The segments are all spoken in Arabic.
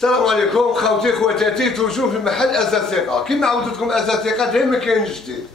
السلام عليكم خوتي خواتاتي toujours في محل أثاث القليعة كيما عودت لكم أثاث القليعة دائما كاين جديد.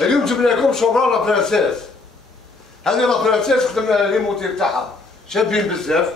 اليوم جبنا لكم chambre la princesse. هذه la princesse خدمنا les motifs تاعها. شابين بزاف.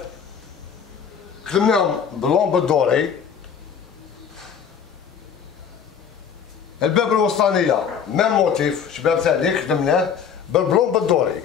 خدمناهم ب blanc بال doré. الباب الوسطانية même motif شابين ثاني خدمناه بال blanc بال doré.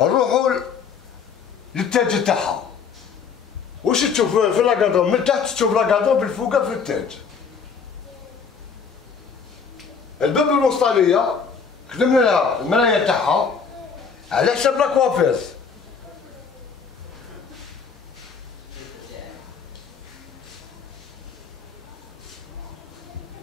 نروحوا للتاج تاعها. واش تشوف في لاكادو من تحت تشوف لاكادو بالفوقه في التاج الباب الوسطانيه خدمنا لها المرايه تاعها على حساب لاكوافيس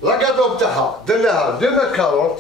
لاكادو تاعها درناها 2 متر 40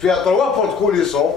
فيها 3 portes coulissantes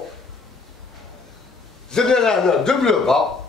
زدنا لها هنا با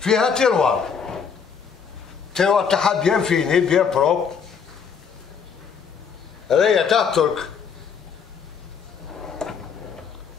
فيها tiroir tiroir تاعها bien fini bien propre. راهي تاع الترك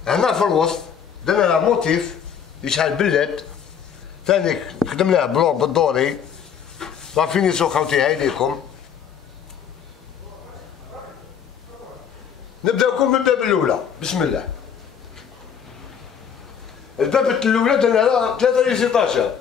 هنا في الوسط درنا لها motif يشعل بال LED ثاني خدمناها blanc بال doré. la finition خوتي هاي ليكم نبداكم بالباب الأولى. بسم الله. الباب الأولى درنا لها ثلاثة لي 16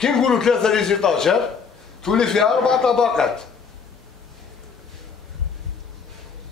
كي نقولوا ثلاثة لي 16 تولي فيها أربع طبقات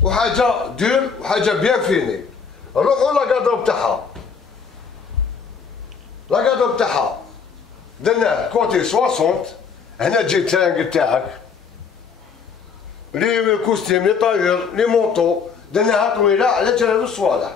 وحاجة dure وحاجة bien fini روحوا la garde-robe تاعها la garde-robe تاعها درنا côté 60 هنا تجي ال tringle تاعك les costumes les tailleurs les manteaux درناها طويلة على ثلاث الصوالح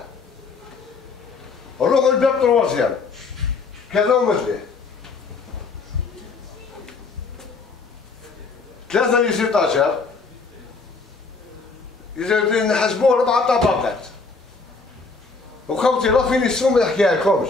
نروحوا الباب troisième كذا ومثله ثلاثة ل 16 إذا نحسبوا أربع طبقات وخوتي la finition ما نحكيها لكمش.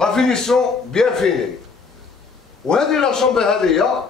la finition bien fini وهذه la chambre هذه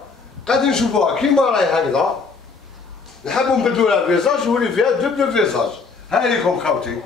قاعدين نشوفوها كيما راهي هكذا نحبوا نبدلوا لها visage يولي فيها double visage. هاي لكم خوتي.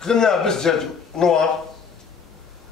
خدمناها بالزجاج noir.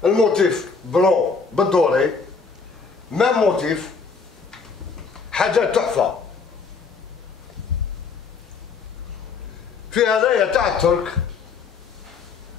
ال motif blanc بال doré ما موتيف حاجة تحفه في هذايا تاع الترك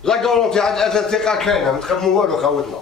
لا كارونتي عند اثاث ثقه كاينة ما تخدموا والو خاوتنا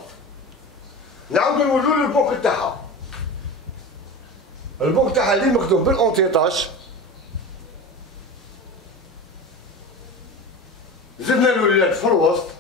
نعاودو نولوا للبوك تاعها البوك تاعها اللي مكتوب بالانتيطاج زدنا الولاد في الوسط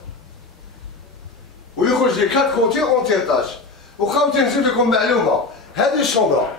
les quatre côtés اون تيتاج وخاوتي نزيد لكم معلومة. هذه ال chambre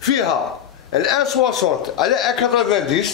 فيها ال un 60 على un 90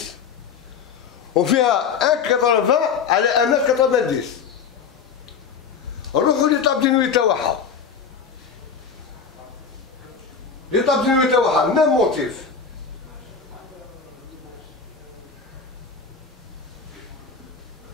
وفيها un 80 على un 90 روحوا les tables de nuit تاعها les tables de nuit تاعها même motif؟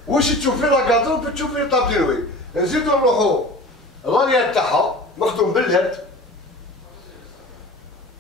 واش تشوفي la garde-robe تشوفي table de nuit نزيدو نروحو. الرانيات تاعها مخدوم باليد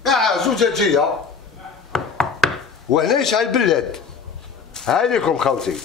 قاع زجاجية وهنا يشعل بال LED هاي ليكم خوتي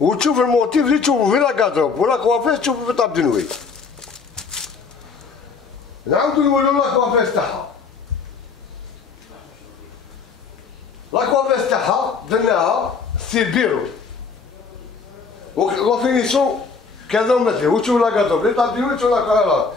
وتشوف ال motif اللي تشوفو في la garde-robe و la coiffeuse تشوفو في table de nuit. نعاودو نولو la coiffeuse تاعها لاكوافيس تاعها درناها ستيل بيرو. و فينيسيون كذا ومثلي وشو لا قدر لي طابي وشو لا قرار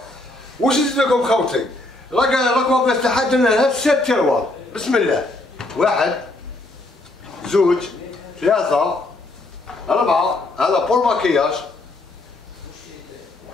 وش نزيد لكم خوتي لا لكم بس لحد لها ست تروال بسم الله واحد زوج ثلاثة أربعة هذا بول ماكياج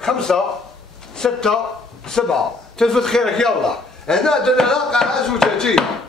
خمسة ستة سبعة تلفت خيرك يلا هنا درنا لها قاعة زوجاتية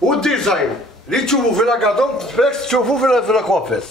والديزاين اللي تشوفوا في لاكادون فليكس تشوفوا في في لاكوافيس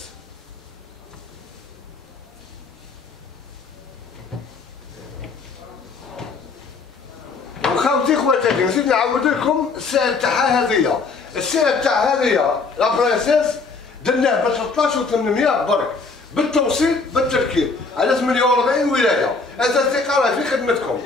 وخاوتي خواتاتي نزيد نعاود لكم السعر تاعها هذيا السعر تاع هذيا لا برانسيس درناه ب 13800 برك بالتوصيل بالتركيب على 48 ولايه هذا راه في خدمتكم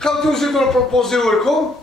خوتي نزيدو نبروبوزيو لكم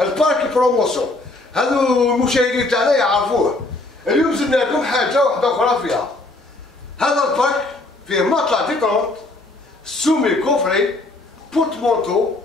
ال pack promotion هذو المشاهدين تاعنا يعرفوه. اليوم زدنا لكم حاجة واحدة أخرى فيها. هذا ال pack فيه matelas détente sommier coffré porte-manteau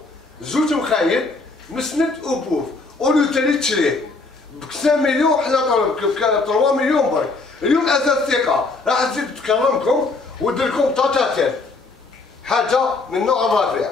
زوج مخايد مسند وبوف اولو تاني تشريه ب 5 مليون حنا طلب 3 مليون برك. اليوم أساس ثقه راح تزيد تكرمكم ودير لكم طاطاتين حاجة من النوع الرافع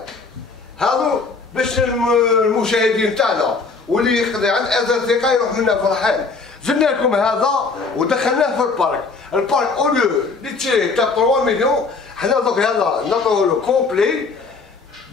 هذو باش المشاهدين تاعنا. واللي يقضي عن أساس ثقه يروح منا فرحان زدنا لكم هذا ودخلناه في البارك. البارك اوليو اللي تشريه تاع 3 مليون. حنا دوك هذا نعطوه له كومبلي.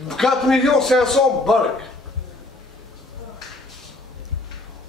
ب 4 مليون 500 برك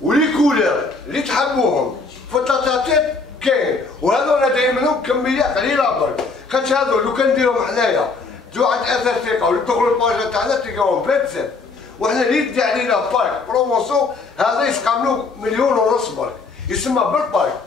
و les couleurs اللي تحبوهم في ال tête-à-tête كاين. وهذو أنا داير منهم كمية قليلة برك خاطش هذو لو كان نديرهم حنايا. جو عند أثاث ثقة ولا تدخلوا ال page تاعنا تلقاهم باتسن وحنا اللي يدي علينا pack promotion هذا يسقام مليون ونص برك يسمى بال pack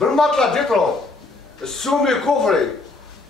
بال matelas détente ال sommier coffré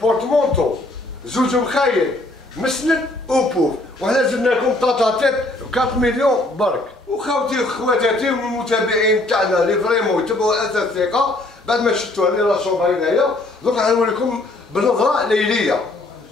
porte-manteau زوج مخايد مسند وبوف وحنا زدنا لكم tête-à-tête 4 مليون برك وخوتي وخواتاتي والمتابعين تاعنا اللي vraiment يتبعوا أثاث الثقة بعد ما شفتوا لي la chambre هنايا دوك غنوريكم بنظرة ليلية.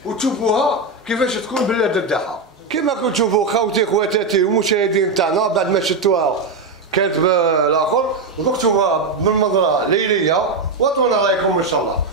وتشوفوها كيفاش تكون بال LED تاعها. كما كنتم تشوفوا خوتي خواتاتي والمشاهدين تاعنا بعد ما شفتوها كانت بالاخر دوك تشوفوها بالنظره ليلية وعطونا رايكم إن شاء الله.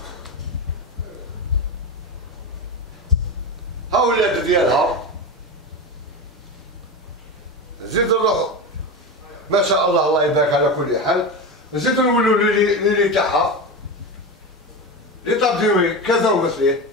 ها ولاد ديالها. زيد الروح. ما شاء الله الله يبارك على كل حال. نزيدو نولو ليلي تاعها. لي طابديوي كذا ومثليه.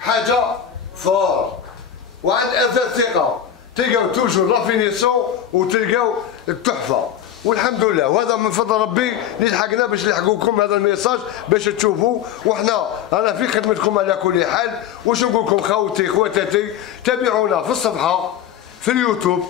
حاجة فور. وعند اثاث ثقة. تلقاو توجور لافينيسيون وتلقاو التحفة. والحمد لله. وهذا من فضل ربي اللي لحقنا باش نلحقوكم هذا الميساج باش تشوفوا. وحنا أنا في خدمتكم على كل حال. واش نقول لكم خوتي خواتاتي. تابعونا في الصفحة في اليوتيوب.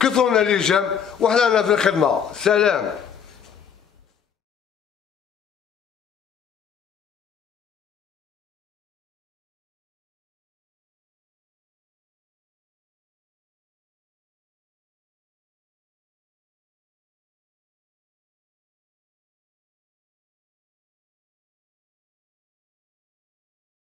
كثرنا لي جنب وحنا في الخدمة. سلام.